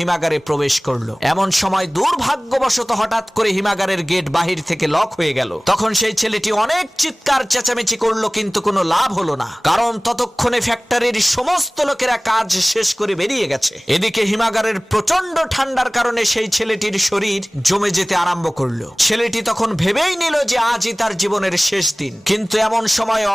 হিমাগারে প্রবেশ করল। এমন সময় দুর্ভাগ্যবশত হঠাৎ করে হিমাগারের গেট বাহির থেকে লক হয়ে গেল। তখন সেই ছেলেটি অনেক চিৎকার চেঁচামেচি করল, কিন্তু কোনো লাভ হলো না। কারণ ততক্ষণে ফ্যাক্টরির সমস্ত লোকেরা কাজ শেষ করে বেরিয়ে গেছে। এদিকে হিমাগারের প্রচণ্ড ঠান্ডার কারণে সেই ছেলেটির শরীর জমে যেতে আরম্ভ করল। ছেলেটি তখন ভেবেই নিল যে আজই তার জীবনের শেষ দিন। কিন্তু এমন সময়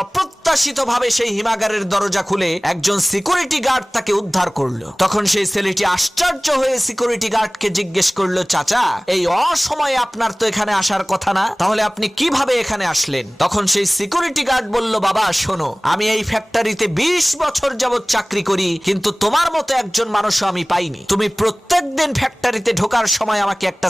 অপ্রত্যাশিত ভাবে সেই হিমাগারের দরজা খুলে একজন সিকিউরিটি গার্ড তাকে উদ্ধার করল। তখন সেই ছেলেটি আশ্চর্য হয়ে সিকিউরিটি গার্ডকে জিজ্ঞেস করল, চাচা, এই অসময়ে আপনার তো এখানে আসার কথা না? তাহলে আপনি কীভাবে এখানে আসলেন? তখন সেই সিকিউরিটি গার্ড বলল, বাবা, শোনো, আমি এই ফ্যাক্টরিতে ২০ বছর যাবত চাকরি করি, কিন্তু তোমার মতো একজন মানুষও আমি পাইনি। তুমি প্রত্যেক দিন ফ্যাক্টরিতে ঢোকার সময় আমাকে একটা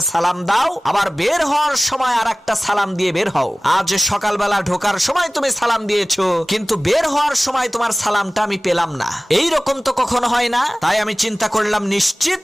সালাম দাও, আবার বের হওয়ার সময় আর একটা সালাম দিয়ে বের হও। আজ সকালবেলা ঢোকার সময় তুমি সালাম দিয়েছ, কিন্তু বের হওয়ার সময় তোমার সালামটা আমি পেলাম না। এই রকম তো কখনো হয় না। তাই আমি চিন্তা করলাম, নিশ্চিত